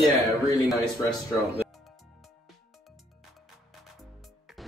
Yeah, really nice restaurant.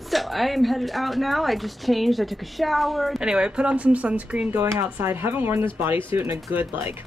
So I am headed out now. I just changed. I took a shower. Anyway, I put on some sunscreen going outside. Haven't worn this bodysuit in a good like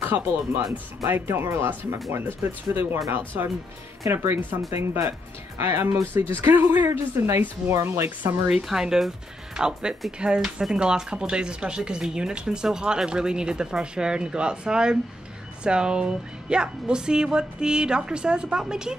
couple of months. I don't remember the last time I've worn this, but it's really warm out, so I'm gonna bring something, but I, am mostly just gonna wear just a nice warm, like summery kind of outfit because I think the last couple days, especially because the unit's been so hot, I really needed the fresh air and to go outside. So yeah, we'll see what the doctor says about my teeth.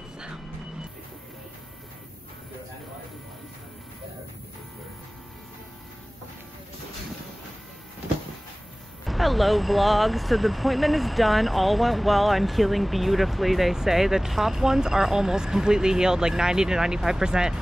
Hello vlog. So the appointment is done. All went well. I'm healing beautifully, they say. The top ones are almost completely healed, like 90 to 95%.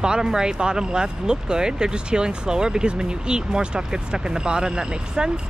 Bottom right, bottom left look good. They're just healing slower because when you eat, more stuff gets stuck in the bottom. That makes sense.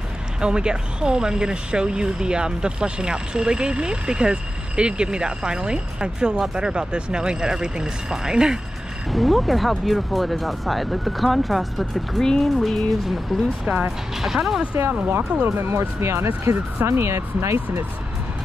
And when we get home, I'm gonna show you the, um, the flushing out tool they gave me because they did give me that finally. I feel a lot better about this knowing that everything is fine. Look at how beautiful it is outside. Like the contrast with the green leaves and the blue sky. I kind of want to stay out and walk a little bit more to be honest because it's sunny and it's nice and it's,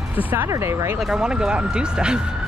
it's a Saturday, right? Like I want to go out and do stuff.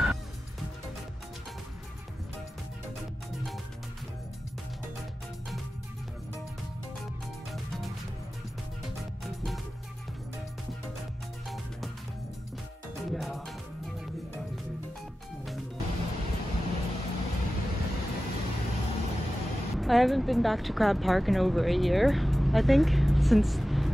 I haven't been back to Crab Park in over a year, I think, since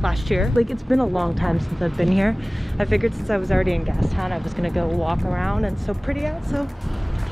last year. Like, it's been a long time since I've been here. I figured since I was already in Gastown, I was gonna go walk around and so pretty out, so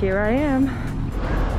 here I am.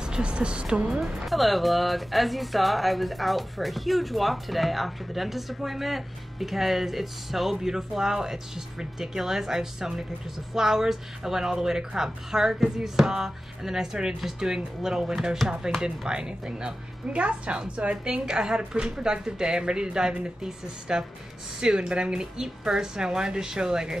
Just a store. Hello vlog. As you saw, I was out for a huge walk today after the dentist appointment because it's so beautiful out. It's just ridiculous. I have so many pictures of flowers. I went all the way to Crab Park as you saw and then I started just doing little window shopping. Didn't buy anything though from Gastown. So I think I had a pretty productive day. I'm ready to dive into thesis stuff soon but I'm gonna eat first and I wanted to show like I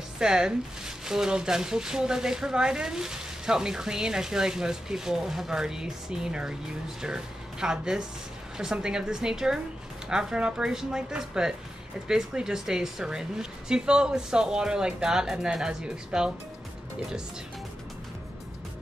said the little dental tool that they provided help me clean. I feel like most people have already seen or used or had this or something of this nature after an operation like this, but it's basically just a syringe. So you fill it with salt water like that, and then as you expel, you just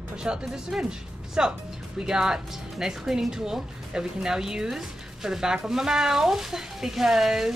push out through the syringe. So we got a nice cleaning tool that we can now use for the back of my mouth because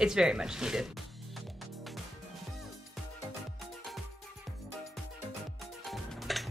it's very much needed.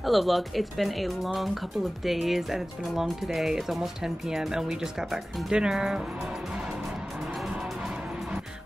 Hello vlog, it's been a long couple of days and it's been a long today. It's almost 10 p.m. and we just got back from dinner.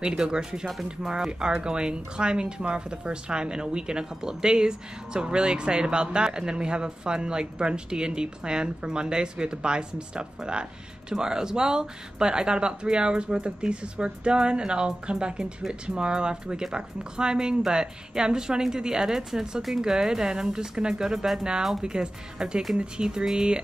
We need to go grocery shopping tomorrow. We are going climbing tomorrow for the first time in a week and a couple of days. So really excited about that. And then we have a fun like brunch D&D plan for Monday. So we have to buy some stuff for that tomorrow as well. But I got about three hours worth of thesis work done and I'll come back into it tomorrow after we get back from climbing. But yeah, I'm just running through the edits and it's looking good. And I'm just gonna go to bed now because I've taken the T3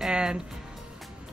and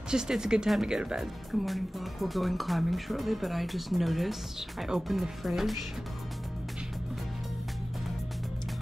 just it's a good time to go to bed. Good morning vlog. We're going climbing shortly, but I just noticed I opened the fridge.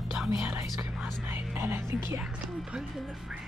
Tommy had ice cream last night and I think he accidentally put it in the fridge.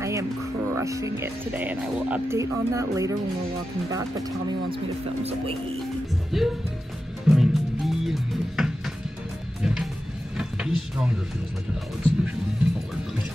I am crushing it today and I will update on that later when we're walking back, but Tommy wants me to film, so wait. I mean, be, yeah. be stronger feels like a valid solution.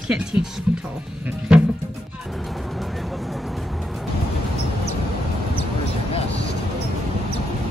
Can't teach tall.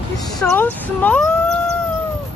He's so small!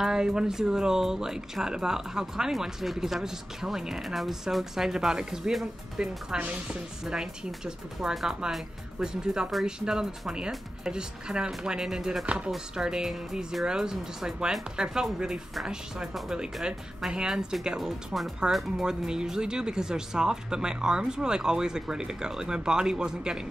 I wanted to do a little like chat about how climbing went today because I was just killing it and I was so excited about it because we haven't been climbing since the 19th just before I got my wisdom tooth operation done on the 20th. I just kind of went in and did a couple starting V0s and just like went. I felt really fresh so I felt really good. My hands did get a little torn apart more than they usually do because they're soft but my arms were like always like ready to go. Like my body wasn't getting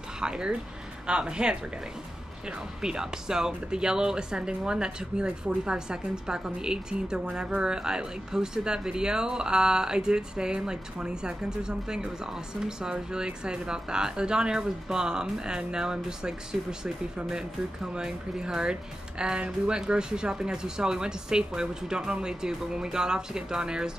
tired. Uh, my hands were getting you know, beat up. So the yellow ascending one that took me like 45 seconds back on the 18th or whenever I like posted that video, uh, I did it today in like 20 seconds or something. It was awesome. So I was really excited about that. The donair was bomb and now I'm just like super sleepy from it and food comaing pretty hard. And we went grocery shopping as you saw. We went to Safeway, which we don't normally do, but when we got off to get donairs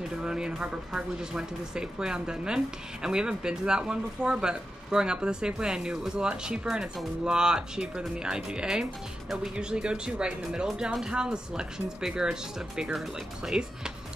near Devonian Harbor Park, we just went to the Safeway on Denman. And we haven't been to that one before, but growing up with a Safeway, I knew it was a lot cheaper and it's a lot cheaper than the IGA that we usually go to right in the middle of downtown. The selection's bigger, it's just a bigger like place.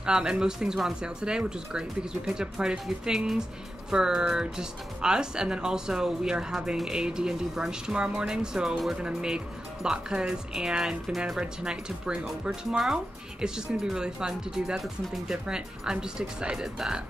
Um, and most things were on sale today, which was great because we picked up quite a few things for just us. And then also we are having a D&D brunch tomorrow morning. So we're gonna make latkes and banana bread tonight to bring over tomorrow. It's just gonna be really fun to do that. That's something different. I'm just excited that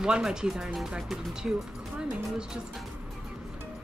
one, my teeth aren't infected, and two, climbing was just,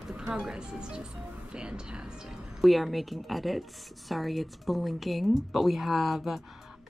the progress is just fantastic. We are making edits. Sorry, it's blinking, but we have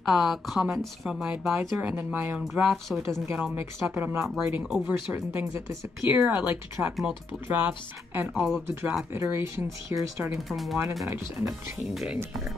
uh, comments from my advisor and then my own draft so it doesn't get all mixed up and I'm not writing over certain things that disappear. I like to track multiple drafts and all of the draft iterations here starting from one and then I just end up changing here.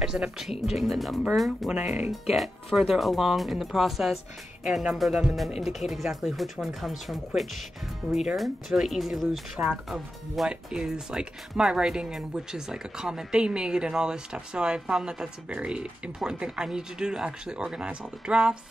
I just end up changing the number when I get further along in the process and number them and then indicate exactly which one comes from which reader. It's really easy to lose track of what is like my writing and which is like a comment they made and all this stuff. So I found that that's a very important thing I need to do to actually organize all the drafts.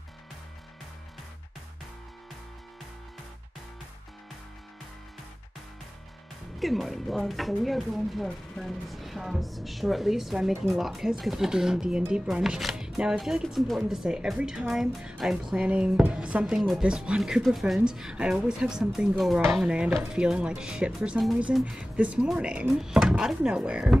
Good morning vlog. So we are going to our friend's house shortly. So I'm making latkes because we're doing D&D brunch. Now I feel like it's important to say every time I'm planning something with this one group of friends, I always have something go wrong and I end up feeling like shit for some reason. This morning, out of nowhere,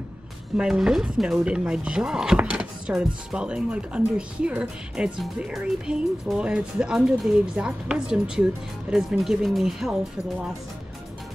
my lymph node in my jaw started swelling like under here and it's very painful and it's under the exact wisdom tooth that has been giving me hell for the last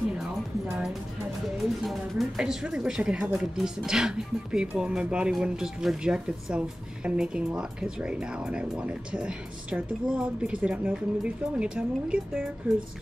you know, nine, ten days, whatever. I just really wish I could have like a decent time with people and my body wouldn't just reject itself. I'm making latkes right now and I wanted to start the vlog because I don't know if I'm gonna be filming a time when we get there because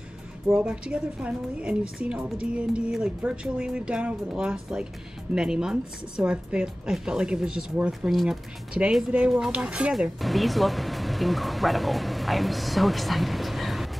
we're all back together finally and you've seen all the D&D like virtually we've done over the last like many months. So I felt I felt like it was just worth bringing up today is the day we're all back together. These look incredible. I am so excited.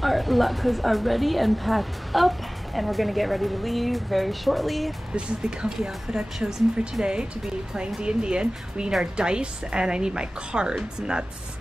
Our latkes are ready and packed up and we're gonna get ready to leave very shortly. This is the comfy outfit I've chosen for today to be playing D&D in. We need our dice and I need my cards and that's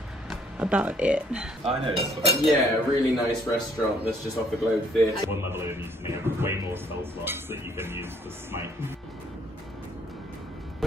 about it. I know this Yeah, a really nice restaurant that's just off the Globe Theatre. One level in, you may have way more spell slots that you can use to smite.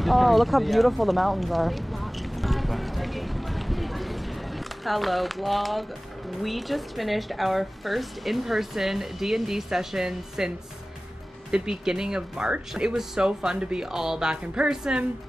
Oh, look how beautiful the mountains are. Hello vlog. We just finished our first in-person D&D session since the beginning of March. It was so fun to be all back in person,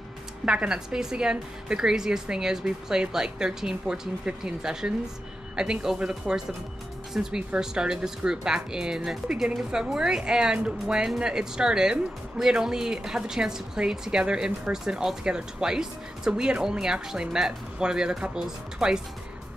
back in that space again. The craziest thing is we've played like 13, 14, 15 sessions, I think over the course of since we first started this group back in beginning of February and when it started we had only had the chance to play together in person all together twice so we had only actually met one of the other couples twice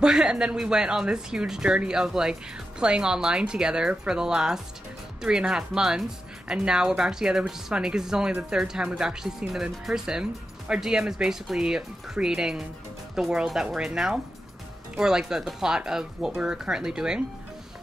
but and then we went on this huge journey of like playing online together for the last three and a half months. And now we're back together which is funny because it's only the third time we've actually seen them in person. Our dm is basically creating the world that we're in now. Or like the, the plot of what we're currently doing.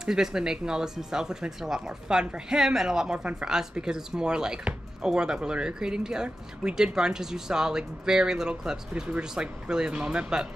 He's basically making all this himself which makes it a lot more fun for him and a lot more fun for us because it's more like a world that we're literally creating together. We did brunch as you saw like very little clips because we were just like really in the moment but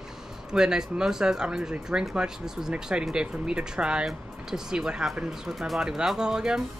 we had nice mimosas. I don't usually drink much. This was an exciting day for me to try to see what happens with my body with alcohol again.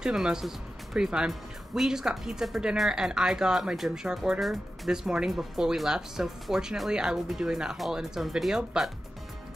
Two mimosas, pretty fine. we just got pizza for dinner and I got my Gymshark order this morning before we left. So fortunately I will be doing that haul in its own video, but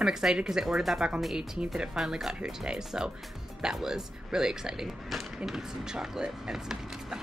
I'm excited because I ordered that back on the 18th and it finally got here today. So that was really exciting. And eat some chocolate and some pizza.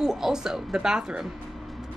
Ooh, also the bathroom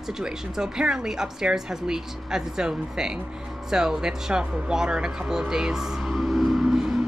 situation. So apparently upstairs has leaked as its own thing. So they have to shut off the water in a couple of days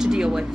to deal with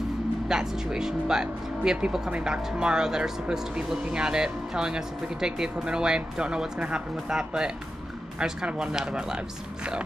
that situation. But we have people coming back tomorrow that are supposed to be looking at it, telling us if we can take the equipment away. Don't know what's gonna happen with that, but I just kind of want it out of our lives. So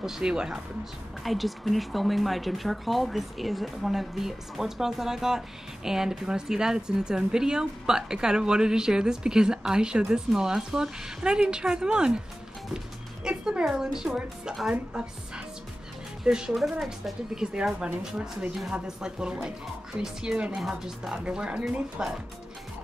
we'll see what happens. I just finished filming my Gymshark haul. This is one of the sports bras that I got. And if you want to see that, it's in its own video. But I kind of wanted to share this because I showed this in the last vlog and I didn't try them on. It's the Maryland shorts. I'm obsessed with them. They're shorter than I expected because they are running shorts. So they do have this like little like crease here and they have just the underwear underneath. But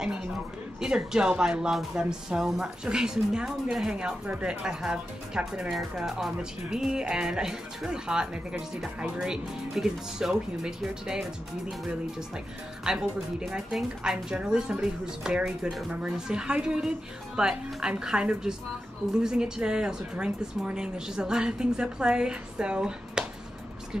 I mean, these are dope. I love them so much. Okay, so now I'm gonna hang out for a bit. I have Captain America on the TV and it's really hot and I think I just need to hydrate because it's so humid here today and it's really, really just like, I'm overheating, I think. I'm generally somebody who's very good at remembering to stay hydrated, but I'm kind of just losing it today. I also drank this morning. There's just a lot of things at play. So I'm just gonna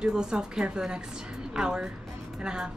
do a little self-care for the next hour and a half.